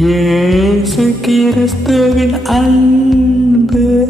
இயேசு கிறிஸ்துவின் அன்பு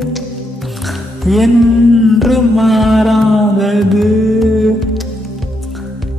என்று மாறாதது.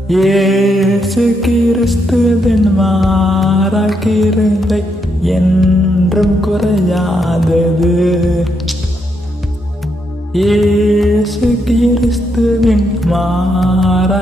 இயேசு கிறிஸ்துவின் மாறா கிருந்தை என்றும் குறையாதது. இயேசு கிறிஸ்துவின் மாறா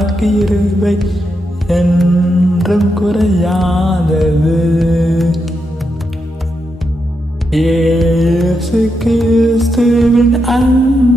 என் மாற்றம் குறையாதது. ஏசு கிறிஸ்துவின் அன்பு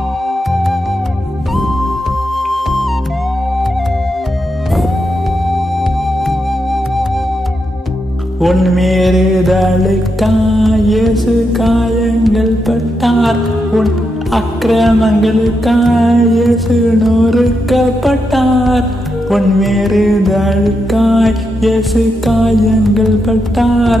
உன் மீறுதலுக்காய் இயேசு காயங்கள் பட்டார். உன் அக்கிரமங்களுக்காய் இயேசு நொறுக்கப்பட்டார். உன் மீறுதலுக்காய் இயேசு காயங்கள் பட்டார்.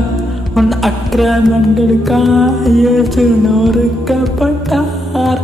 உன் அக்கிரமங்களுக்காய் இயேசு நொறுக்கப்பட்டார்.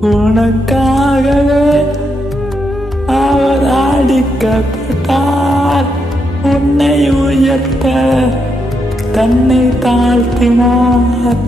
உனக்காகவே அவர் அடிக்கப்பட்டார் உன்னை உயர்த்த தன்னை தாழ்த்தினார்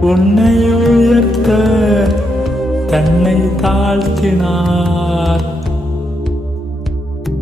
உன்னை உயர்த்த தன்னை தாழ்த்தினார்.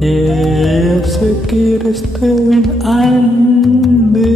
ஏசு கிறிஸ்துவின் அன்பு.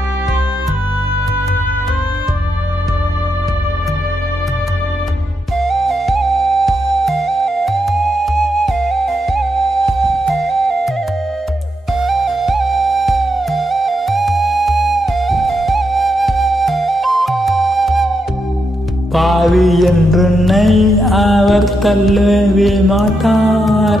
பாவி என்றுன்னை அவர் தள்ளவே மாட்டார்.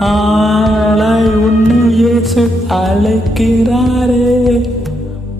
ஆளாய் உன்னை இயேசு அழைக்கிறாரே.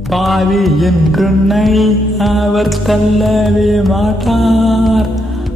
பாவி என்றுன்னை அவர் தள்ளவே மாட்டார்.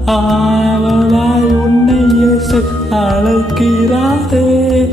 ஆவலாய் உன்னை இயேசு அழைக்கிறாரே.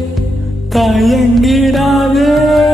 தயங்கிடாதே.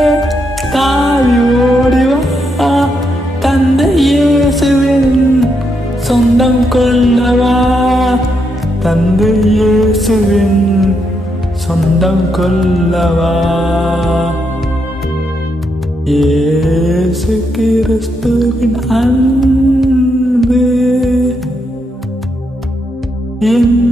கொள்ளவா தந்தை இயேசுவின் சொந்தம் கொள்ளவா? இயேசு கிறிஸ்துவின் அன்பு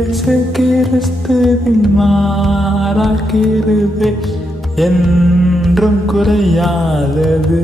இயேசு கிறிஸ்துவின் மாறாக்கிறது என்றும் குறையாதது.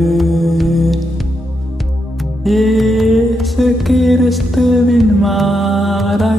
இயேசு கிறிஸ்துவின் மாறா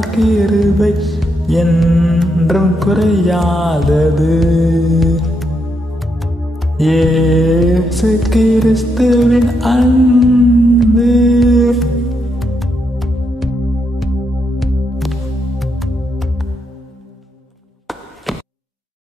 என்றும் குறையாதது. இயேசு கிறிஸ்துவின் அன்பு